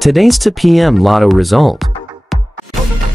Today's 2 p.m. Lotto result.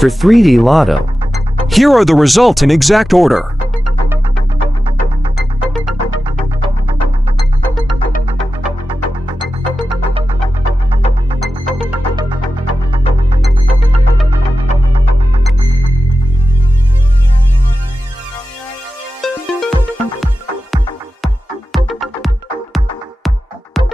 For 3D Lotto, Here are the results in exact order.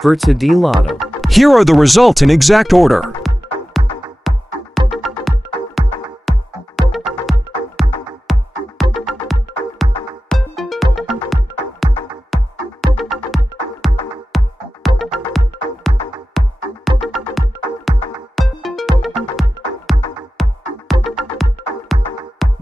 for 2D Lotto, Here are the results in exact order.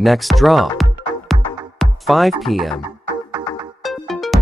next draw. 5 p.m.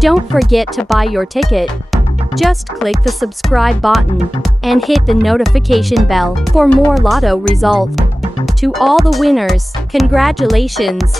Don't forget to buy your ticket. Just click the subscribe button and hit the notification bell for more lotto results. To all the winners, congratulations!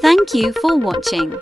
Thank you for watching.